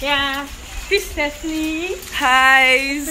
Yeah. This is Stephanie. Hi.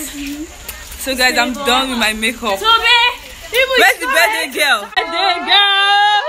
So guys, I'm done with my makeup. Toby. Where's the birthday girl? Birthday girl.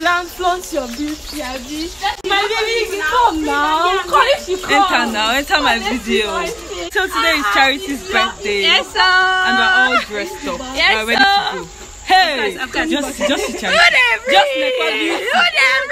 Flaunt, flaunt your beauty, Abby. My baby, come now. Call if you come. Enter now, enter my video. So today is Charity's birthday. Yes, sir. And we're all dressed up. Yes, we're ready to go. Hey, just, just to Charity. Just make a beauty.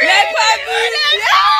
Make a beauty.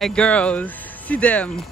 Hey girls, see them.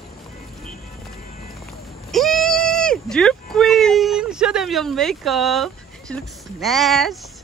Eee, drip queen, show them your makeup. She looks smashed.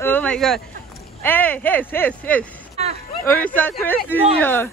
Oh my god. Hey, hey, hey, hey. Oh, Orisa Senior.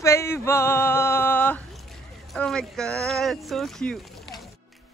Favor. Oh my god, so cute.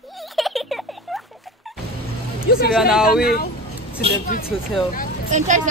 so we are on our way to the Brit Hotel.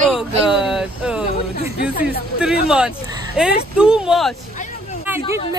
Oh god, oh, this beauty is too much. It's too much.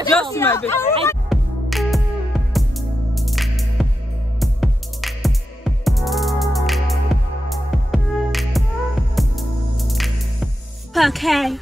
Just my baby. Parquet.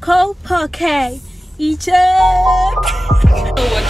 Cold parquet. Each Where oh,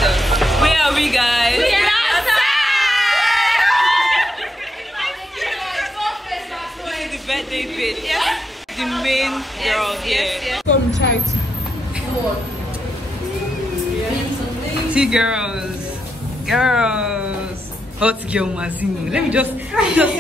See girls. Girls. Hot girl Mazino. Let me just just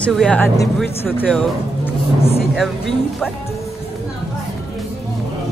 So we are at the Brits Hotel. See everybody.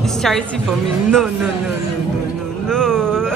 It's charity for me. No, no, no, no, no, no, no.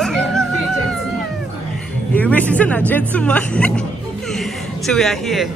He wishes a gentleman. so we are here.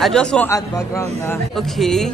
I just want add background now. Okay.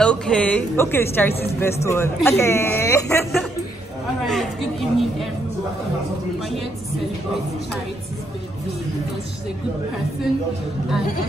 Okay. Okay, it's charity's best one. Okay. Alright, good evening everyone. We're here to celebrate Charity's birthday because she's a good person and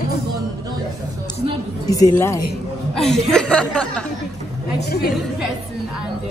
she's not the it's a lie. like she's a good person and uh,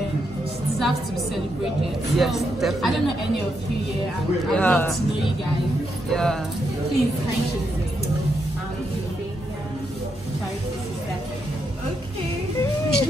she deserves to be celebrated. So, Yes, I don't know any of you here and I'd Yeah. love to know you guys. Yeah. Please thank you.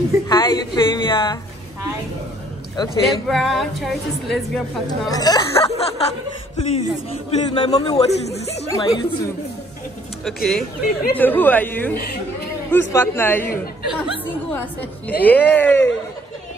Hi, Euphemia. Hi. Okay. Deborah, Charity's lesbian partner. please, please, my mommy watches this my YouTube. Okay. So who are you? Whose partner are you? I'm single as a Yay!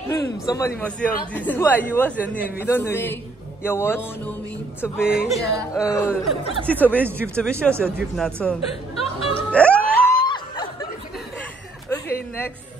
Hmm, somebody must hear of this. Who are you? What's your name? We don't know you. Your what? Don't know me. Tobe. Yeah. Uh, see Tobe's drip. Tobe, show us your drip now, Tom. okay, next.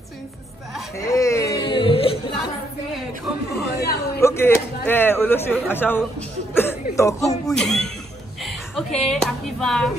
I'm Favor, Charity's twin sister. Hey. That's it. Come on. Okay. Eh, Olosho, Ashawo. Toku. who is? Okay, Afiba,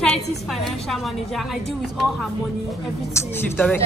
Charity's financial manager. I deal with all her money, everything. Shift away.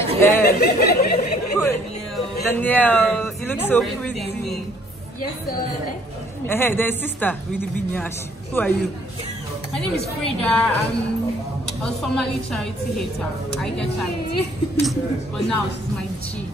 Who- Danielle, you look so pretty. Yes, sir. Eh, there's sister with the big nyash. Who are you? My name is Frida. Um, I was formerly charity hater. I get charity. but now she's my G.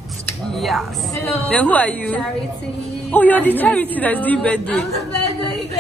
Yes. Hello. Then who are you? Charity. Oh, you're the charity that's doing birthday. birthday girl.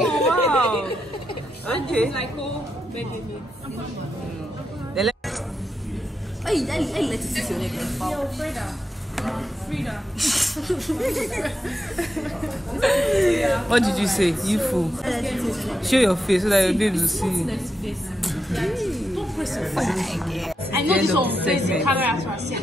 Oh, wow. Okay. Like who? Birthday meet. Let- Hey, hey, hey, let's see your neck. Yo, Frida. Frida. What did you say? You fool. Show your face so that your babes will see you. Next to this. Don't press your I know this of one the face the camera as well. see.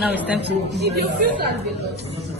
Now it's time to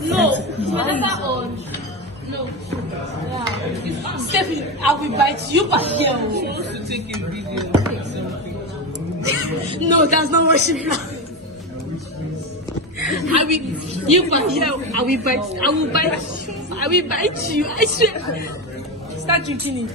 No, it's whatever on. No. Yeah. Stephanie, I will bite you back here. to take a video. No, that's not what she meant. I will, you back here. I will bite. I will bite. you. I will bite you. I swear. Start drinking it.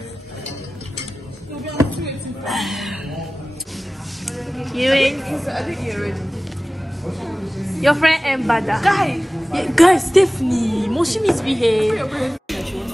You'll be on 285. You win. I think you're ready. Your friend Mbada. Guy, yeah, guys, Stephanie, Moshi misbehave.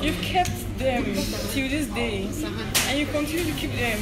You've kept them till this day, and you continue to keep them.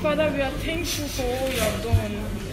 Father, we are thankful for all you have done.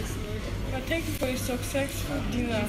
Are thankful for a successful dinner.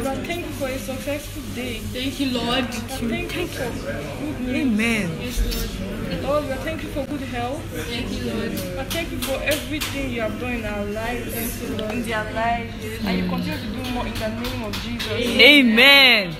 We are thankful for a successful day. Thank you, Lord. We are thankful for good news. Amen. Yes, Lord. Lord, we are thankful for good health. Thank you, Lord. We are thankful for everything you have done in our lives, in their lives, and you continue to do more in the name of Jesus. Amen.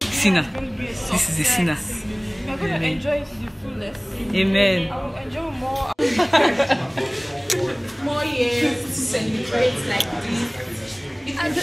Sinner. It's going to be a This is a sinner. success. We are going to enjoy it to the fullest. Amen. I will enjoy more. More years celebrate like this. And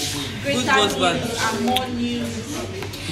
greater husband. news and more news.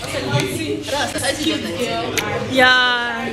Celebrating cute girl and Yeah.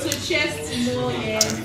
so cheers to more years.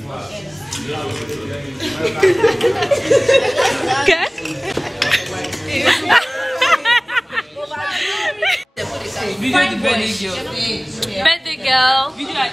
Video the birthday girl. Birthday girl. Video I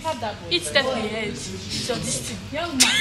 eat, eat your this. Eat Stephanie head. It's your this thing. Young man.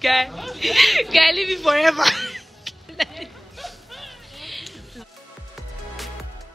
Guy, guy, leave it forever.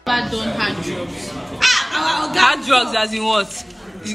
Never done hard drugs. Hard drugs as in what?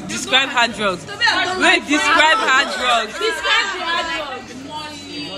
Describe hard drugs. Wait, describe hard drugs. Describe hard drugs.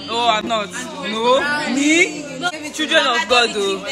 Oh, I'm not. No, me, children of God. Oh,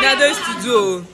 me I to do. Oh.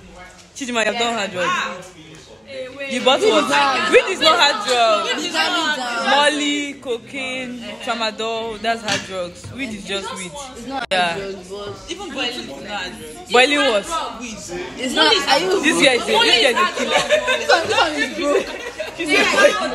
Chidima, you have done hard drugs. You bought what? Weed is not hard drugs. Molly, cocaine, tramadol, that's hard drugs. Weed is just weed. Yeah. Even boiling is not. Boiling what? It's not. Are you? This guy is a, this guy is a killer. This one, this one is broke. This guy is a-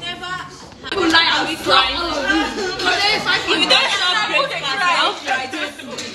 Never. You lie and we cry. If you don't have breakfast, Wait,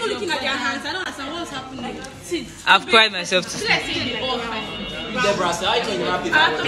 are you not looking at their hands? I don't understand what's happening. See, I've cried myself to sleep. let's say they all 500. Deborah, say I can happy. Never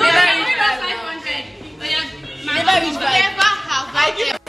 Never reach by. Never have I ever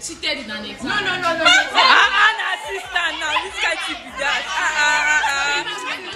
cheated in an exam. No, no, no, no. Ah, na sister now. This guy cheap be that. Ah, ah, ah, ah.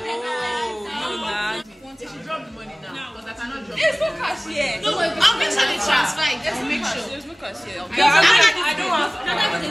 Oh, no, nah. They should drop the money now because I cannot drop There's no cash here. No, I'll make sure they transfer it. Just make. There's no cash here. I don't want.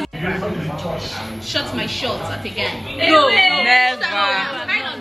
Shut my shorts at a guy. No, never.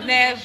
Never.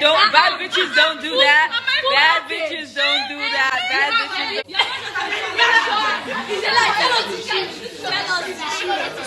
Don't, bad bitches don't do that. Bad bitches don't do that. Bad bitches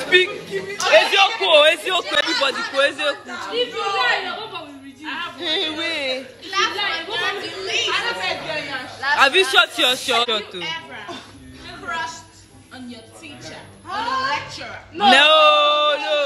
speak. Eziokwu, o, Eziokwu, everybody go, Eziokwu. Hey, wait. Have you shot your shot? too? crushed on your on your lecturer. No, no.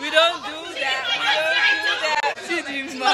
We don't do that. We don't do that. Chidima.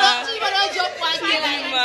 Chidima.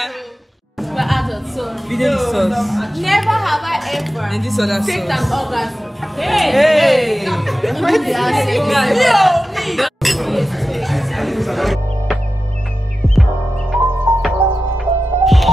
We're adults, so Video the sauce. never have I ever And this other faked an sauce. orgasm. Hey, Hey.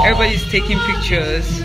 Everybody's taking pictures.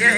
We I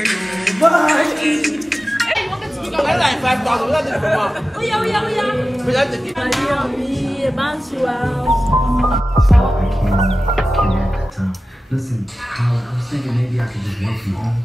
I was thinking maybe I could just home.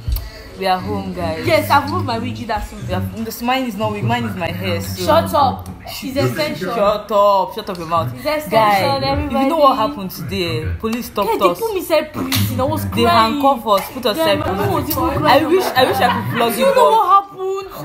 We are home, guys. Yes, I've moved my wig that soon. This mine is not wig. Mine is my hair. So. Shut up. She's essential. Shut up. Shut up your mouth. It's extension, Guy, if you everybody. know what happened today, police stopped Hey, they us. put me inside prison. I was They crying. handcuff us, put us Damn, inside I was prison. even I crying. wish, I wish I could vlog You it, know but what happened?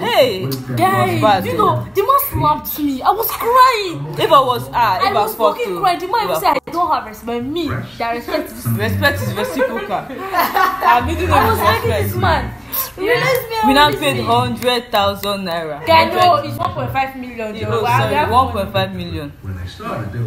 Hey, Guys, bad. you know, the man slapped me. I was crying. If I was ah, if I I was fucking crying. The man even I said I don't have respect. Me, that respect is Respect is reciprocal. I'm meeting I was with begging this respect. man. Release me. We now paid hundred thousand naira. Guy, no, it's 1.5 million. Oh, Yo. I sorry, have one point five million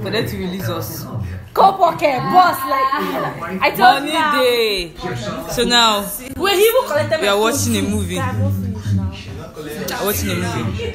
for them to release us. Go pocket, boss. Like I told Money you. now. day. So now we are watching a movie. Watching a movie.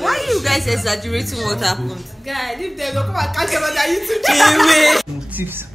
Why are you guys exaggerating what happened? Guy, leave them. Come and catch them on their YouTube channel. tips.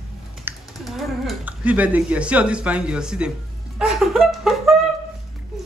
See birthday girl, see all these fine girls, see them.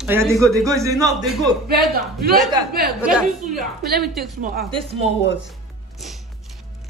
Oh yeah, they go, they go, it's enough, they go. Beggar. You know Beggar. beg. Beggar. Ya. Let me take small. Ah, take small words.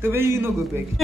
The way you know go beg.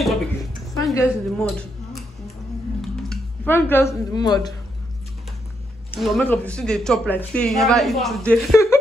Find girls in the mud. Find girls in the mud. Your makeup, you see they chop like say you never eat today.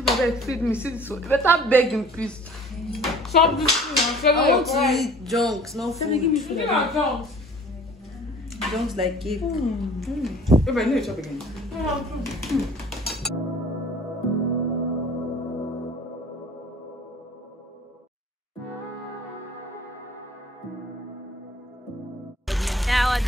If I beg, feed me, see this one. You better beg in peace. Stop this thing I want to eat junks, no food. Give me that junk. Junks like cake. Hmm. If I know you chop again.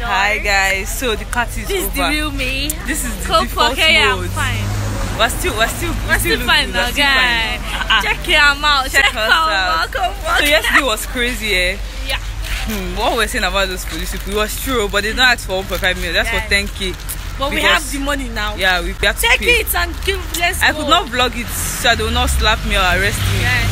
Hi guys, so the party is This is the real me. this is the Coke for default Kenya, I'm fine. We're still, we're still, We're still look fine now, guys. ah. Check him out. Check Check out. out. Welcome, So yesterday was crazy, eh? Yeah. Hmm, what we're saying about those police people was true, but they don't ask for 1.5 million. That's for 10k. But we have the money now. Yeah, we have to Take pay. it and give. Let's I go. could not vlog it, so they will not slap me or arrest me. Yeah.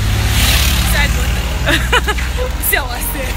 Side button. See what I say.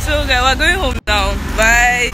So guys, we're going home now. Bye.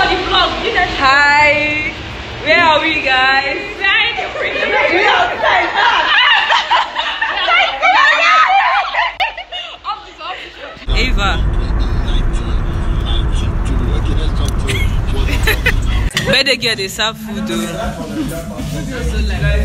For the vlog. Hi. Where are we, guys? Ava. Where they get they serve food though.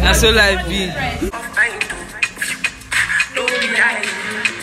Na so life be. No be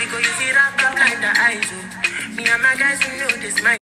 because you see that black the eyes. oh. Me and my guys, know this,